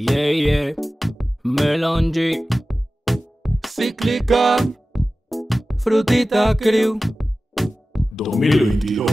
Yeah, yeah. Melon G. Cíclica. Frutita Crew. 2022.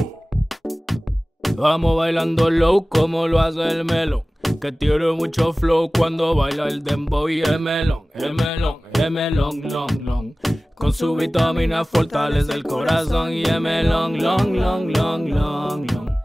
Vamos bailando low como lo hace el melón. Que tiene mucho flow cuando baila el dembow y el melón, el melón, el melón, long, long. Con su vitamina fortalece el corazón y el melón, long, long, long, long, long.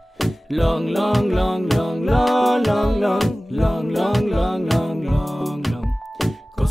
Long, long, long, long, long, long, long, long, long, long,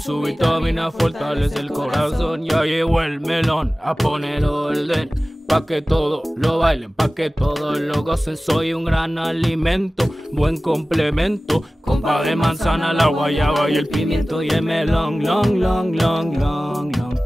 su vitamina fortalece el corazón. Ya llegó el melón a poner orden. Pa' que todos lo bailen, pa' que todos lo gocen. Soy un gran alimento, buen complemento. Compa de manzana, la guayaba y el pimiento. Y el melón, long, long, long, long, long.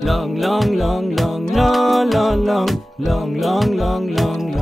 Long, long, long, long, long, long, long, long, long, long, long,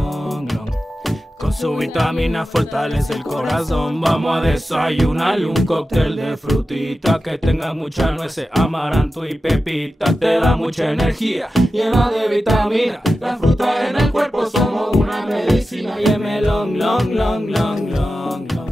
su vitamina fortalece el corazón. Vamos a desayunar un cóctel de frutita que tenga mucha nueces, amaranto y pepita. Te da mucha energía, llena de vitamina. Las frutas en el cuerpo somos una medicina. Y el melón, long, long, long, long, long.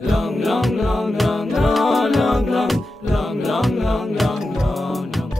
Long, long, long, long, long, long, long, long, long, long, long, long, long.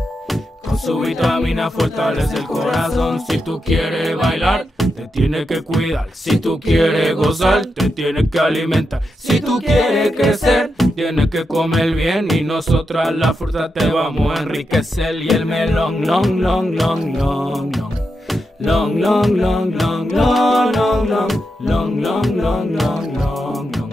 Con su vitamina fortalece el corazón. Si tú quieres bailar, tienes que cuidar. Si tú quieres gozar, te tienes que alimentar. Si tú quieres crecer, tienes que comer bien. Y nosotras la fruta te vamos a enriquecer. Y el melón, long, long, long, long, long. Long, long, long, long, long, long, long, long, long, long, long, long, long.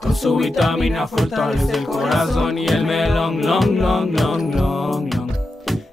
Con su vitamina fortalece el corazón y el melón, long, long, long, long, long.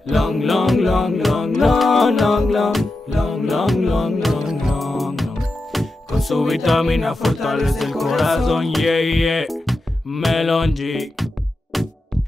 Long, long, long, long, long, long, long, long, Con su vitamina fortalece el corazón, yeah, yeah. Melon G.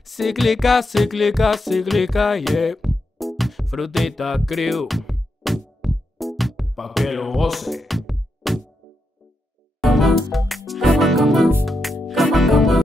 Cíclica, cíclica, cíclica, yeah. Frutita crew. Pa' que lo goce.